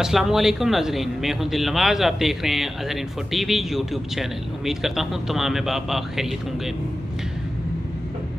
वालेकुम नाजरीन, मैं हूँ दिल नवाज़ आप देख रहे हैं Azhar info T V YouTube channel. उम्मीद करता हूँ तमाम बाप खैरियत होंगे।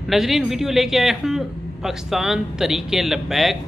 नाजरीन, वीडियो लेके आया हूँ पाकिस्तान तरीके लबैक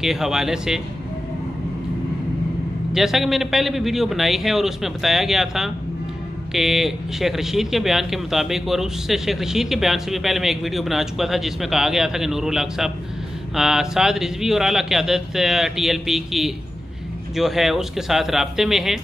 के हवाले से। जैसा कि मैंने पहले भी वीडियो बनाई है और उसमें बताया गया था कि शेख रशीद के बयान के मुताबिक और उससे शेख रशीद के बयान से भी पहले मैं एक वीडियो बना चुका था, जिसमें कहा गया था कि नूरुल साहब साद रिजवी और अला क्यादत टी एल पी की जो है उसके साथ रबते में हैं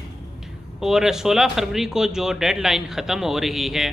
और 16 फरवरी को जो डेड लाइन ख़त्म हो रही है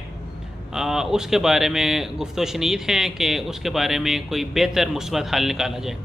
आ, उसके बारे में गुफ्त शनीद हैं कि उसके बारे में कोई बेहतर मुस्बत हल निकाला जाए।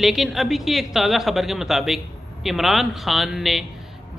लेकिन अभी की एक ताज़ा खबर के मुताबिक इमरान ख़ान ने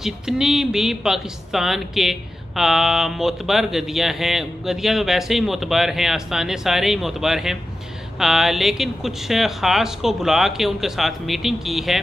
जितनी भी पाकिस्तान के मोतबर गदियाँ हैं गदियाँ तो वैसे ही मोतबर हैं आस्थाने सारे ही मोतबर हैं आ, लेकिन कुछ ख़ास को बुला के उनके साथ मीटिंग की है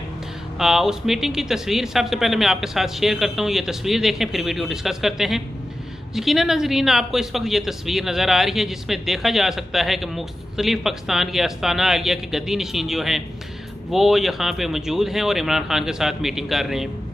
आ, उस मीटिंग की तस्वीर सबसे पहले मैं आपके साथ शेयर करता हूँ। ये तस्वीर देखें फिर वीडियो डिस्कस करते हैं। यकीन नजरीन आपको इस वक्त ये तस्वीर नज़र आ रही है जिसमें देखा जा सकता है कि मुख्तलिफ़ पाकिस्तान के आस्थाना आलिया के गद्दी नशीन जो हैं वो यहाँ पे मौजूद हैं और इमरान खान के साथ मीटिंग कर रहे हैं।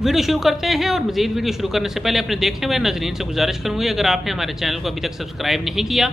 वीडियो शुरू करते हैं और मज़ीद वीडियो शुरू करने से पहले अपने देखे हुए नजरीन से गुजारिश करूँगी अगर आपने हमारे चैनल को अभी तक सब्सक्राइब नहीं किया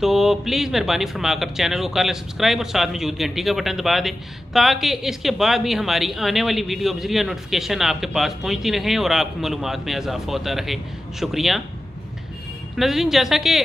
तो प्लीज़ मेहरबानी फरमाकर चैनल को कर लें सब्सक्राइब और साथ में जूद घंटी का बटन दबा दें, ताकि इसके बाद भी हमारी आने वाली वीडियो ज़रिए नोटिफिकेशन आपके पास पहुँचती रहें और आपकी मालूम में इजाफा होता रहे। शुक्रिया। नजरीन, जैसा कि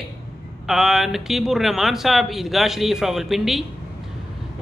नकीबुररहमान साहब, ईदगाह शरीफ, रावलपिंडी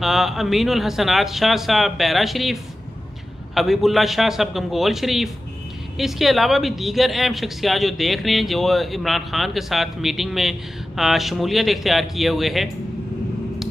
अमीन हसनात शाह साहब बैरा शरीफ हबीबुल्ला शाह साहब, गमगोल शरीफ इसके अलावा भी दीगर अहम शख्सियात जो देख रहे हैं, जो इमरान खान के साथ मीटिंग में शमूलियत इख्तियार किए हुए है।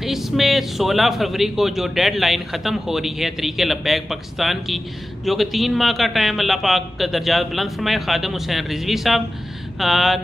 इसमें 16 फरवरी को जो डेड लाइन ख़त्म हो रही है तरीके लबैक पाकिस्तान की, जो कि तीन माह का टाइम अल्लाह पाक का दर्जा बुलंद फरमाए। खादम हुसैन रिजवी साहब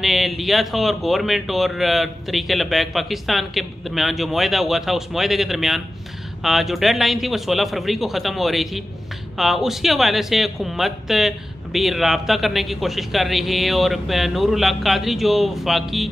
ने लिया था और गवर्नमेंट और तरीके लबैक पाकिस्तान के दरमियान जो माहा हुआ था, उस माहे के दरमियान जो डेड लाइन थी वो 16 फरवरी को ख़त्म हो रही थी। उसी हवाले से हुकूमत भी रबता करने की कोशिश कर रही है और नूरुल्ला कादरी जो वफाकी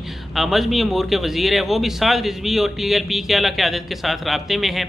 मजमी अमूर के वज़ीर है, वो भी सात रिजवी और टी एल पी के अला क्यादत के साथ रबते में है।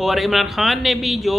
और इमरान ख़ान ने भी जो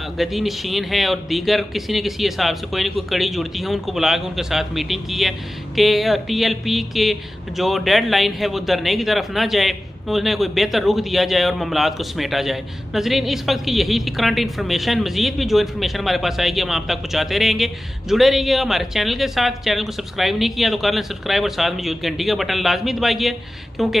गदी नशीन है और दीगर किसी न किसी हिसाब से कोई ना कोई कड़ी जुड़ती है, उनको बुला के उनके साथ मीटिंग की है कि टी एल पी के जो डेड लाइन है वो धरने की तरफ़ ना जाए। उन्हें कोई बेहतर रुख दिया जाए और मामला को समेटा जाए। नजरीन, इस वक्त की यही थी करंट इन्फॉर्मेशन। मजीद भी जो इन्फॉर्मेशन हमारे पास आएगी, हम आप तक पहुँचाते रहेंगे। जुड़े रहिएगा हमारे चैनल के साथ। चैनल को सब्सक्राइब नहीं किया तो कर लें सब्सक्राइब और साथ में जुट घंटी का बटन लाजमी दबाइए, क्योंकि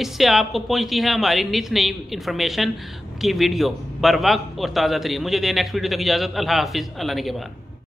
इससे आपको पहुँचती है हमारी नित नई इन्फॉर्मेशन की वीडियो। बर वक्त और ताज़ा तरीन। मुझे दे नेक्स्ट वीडियो तक इजाज़त। अल्लाह हाफिज़। अल्लाह के बाद